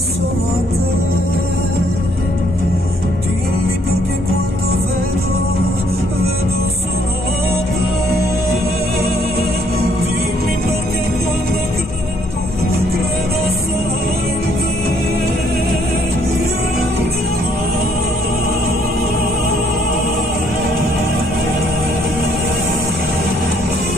说的。